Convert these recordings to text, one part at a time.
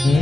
நிலவே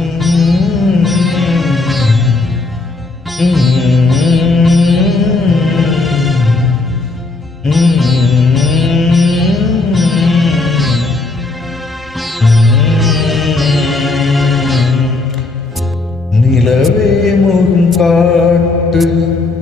முகம் காட்டு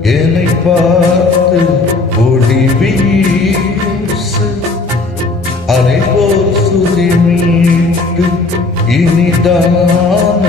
என்னை பார்த்து ஒளி வீசு. அலைபோல் சுதி மீட்டு இனிதான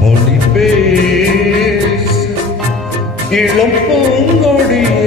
மொழி பேச. இளம் பூங்கொடியே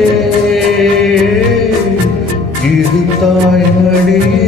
இது தாய்மடியே.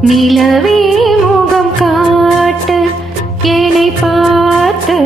நிலவே முகம் காட்டு என்னை பார்த்து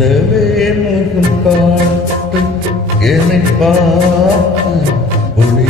நிலவே முகம் காட்டு என்னை பார்த்து ஒளி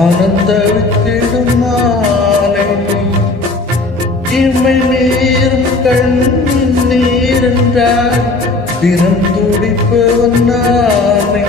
மனம் தவித்திடும் மாலை இமை நீரும் கண்ணின் நீரென்றால் தினம் துடிப்பவன் நானே.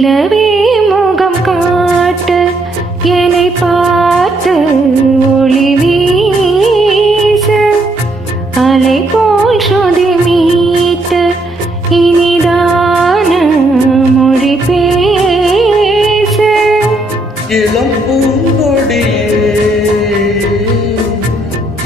நிலவே முகம் காட்டு என்னை பார்த்து ஒளி வீசு. அலை போல் ஸ்ருதி மீட்டு இனிதான மொழி பேசு. இளம் பூங்கொடியே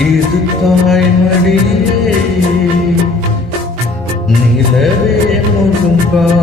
இது தாய்மடியே நிலவே முகம் காட்டு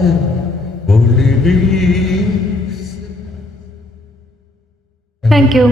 பார்த்து ஒளி வீசு தேங்க்யூ